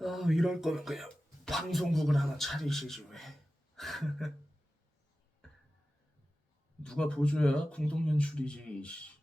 아 이럴 거면 그냥 방송국을 하나 차리시지 왜? 누가 보조야? 공동 연출이지 씨.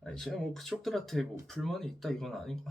아니 제가 뭐 그쪽들한테 뭐 불만이 있다 이건 아니고.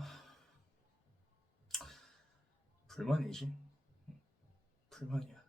불만이지. 불만이야.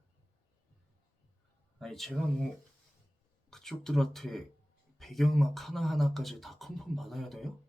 아니 제가 뭐 그쪽들한테 배경음악 하나하나까지 다 컨펌 받아야 돼요?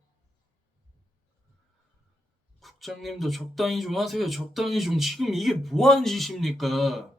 국장님도 적당히 좀 하세요. 적당히 좀 지금 이게 뭐하는 짓입니까?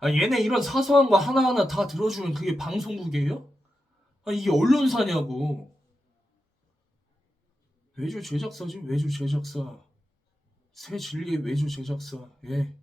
아 얘네 이런 사소한 거 하나하나 다 들어주면 그게 방송국이에요? 아 이게 언론사냐고. 외주 제작사지 외주 제작사. 새 진리의 외주 제작사. 예.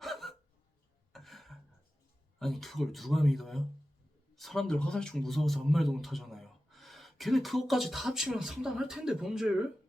아니 그걸 누가 믿어요? 사람들 화살촉 무서워서 아무 말도 못 하잖아요. 걔네 그것까지 다 합치면 상당할 텐데 범죄율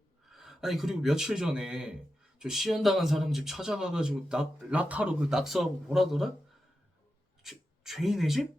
아니 그리고 며칠 전에 저 시연당한 사람 집 찾아가가지고 낙, 낙하로 그 낙서하고 뭐라더라? 죄, 죄인의 집?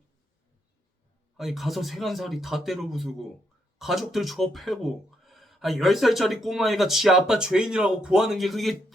아니 가서 세간살이 다 때려 부수고 가족들 저 패고 아니 10살짜리 꼬마애가 지 아빠 죄인이라고 고하는 게 그게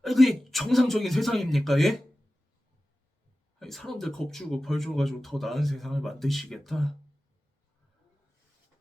그게 정상적인 세상입니까 예? 아니 사람들 겁주고 벌 줘가지고 더 나은 세상을 만드시겠다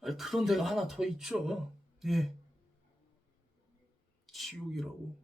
아니 그런 데가 하나 더 있죠 예 지옥이라고